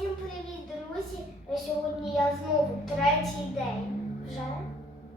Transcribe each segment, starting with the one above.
Всім привіт, друзі! Сьогодні я знову третій день вже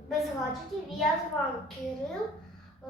без гаджетів. Я з вами Кирил.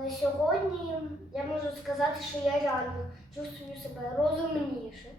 Е, Сьогодні я можу сказати, що я реально чувствую себе розумніше.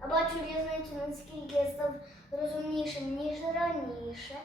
Я бачу різницю, наскільки я став розумнішим, ніж раніше.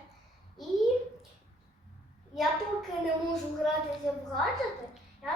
І я поки не можу гратися в гаджети, я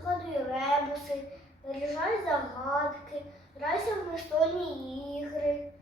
згадую ребуси, рішаю загадки, граюся в настольні ігри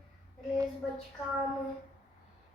гри з батьками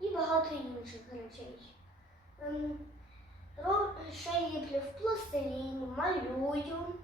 і багато інших Ще ліплю в пластиліні, малюю.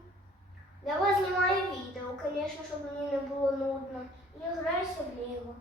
Для вас знімаю відео, звісно, щоб мені не було нудно. І граюся в ліго.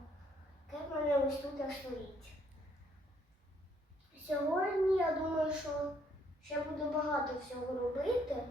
Як мене ось тут стоїть. Сьогодні я думаю, що ще буду багато всього робити.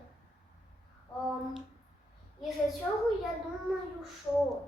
І за цього я думаю, що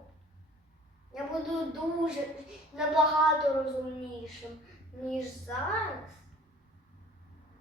я буду дуже набагато розумнішим, ніж зараз.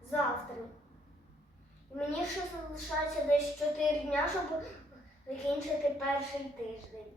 Завтра. Мені ще залишається десь 4 дня, щоб закінчити перший тиждень.